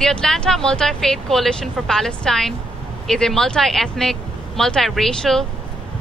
The Atlanta Multi Faith Coalition for Palestine is a multi ethnic, multiracial,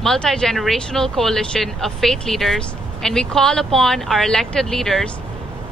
multi generational coalition of faith leaders, and we call upon our elected leaders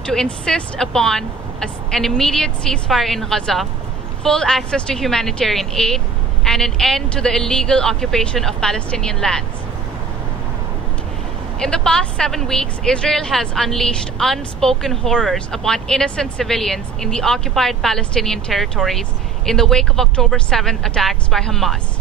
to insist upon a, an immediate ceasefire in Gaza, full access to humanitarian aid, and an end to the illegal occupation of Palestinian lands. In the past seven weeks, Israel has unleashed unspoken horrors upon innocent civilians in the occupied Palestinian territories in the wake of October 7 attacks by Hamas.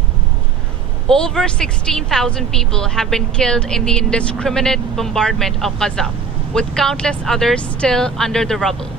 Over 16,000 people have been killed in the indiscriminate bombardment of Gaza, with countless others still under the rubble.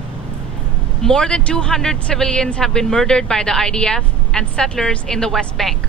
More than 200 civilians have been murdered by the IDF and settlers in the West Bank.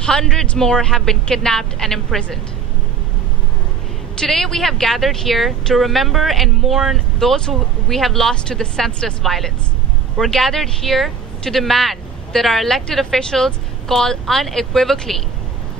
Hundreds more have been kidnapped and imprisoned. Today we have gathered here to remember and mourn those who we have lost to the senseless violence. We're gathered here to demand that our elected officials call unequivocally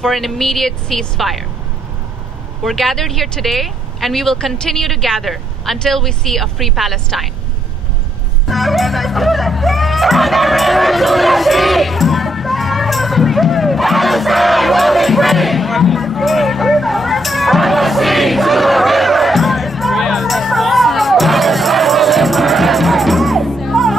for an immediate ceasefire. We're gathered here today and we will continue to gather until we see a free Palestine.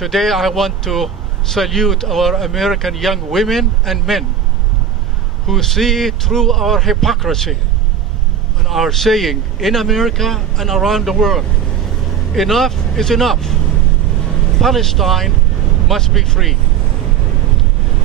Today I want to salute our American young women and men who see through our hypocrisy and are saying in America and around the world, enough is enough. Palestine must be free.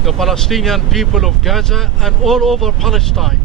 The Palestinian people of Gaza and all over Palestine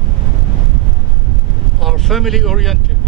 are family oriented,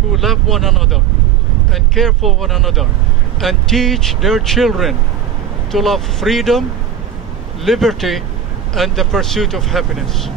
who love one another and care for one another and teach their children to love freedom, liberty, and the pursuit of happiness.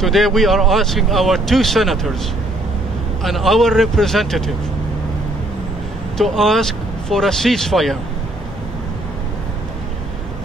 Today we are asking our two senators and our representative to ask for a ceasefire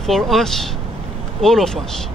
for us, all of us,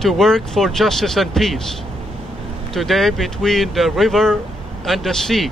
to work for justice and peace. Today, between the river and the sea,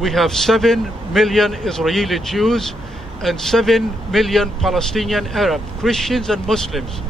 we have 7 million Israeli Jews and 7 million Palestinian Arab, Christians and Muslims.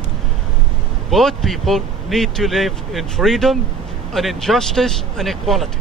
Both people need to live in freedom and in justice and equality.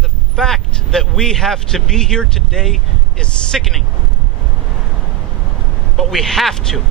The fact that we have to be here today is sickening. But we have to.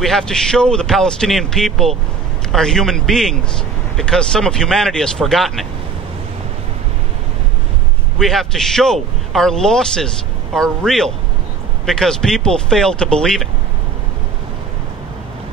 We have to show the Palestinian people are human beings because some of humanity has forgotten it. We have to show our losses are real because people fail to believe it.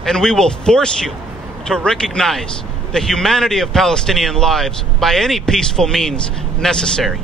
And we will force you to recognize the humanity of Palestinian lives by any peaceful means necessary.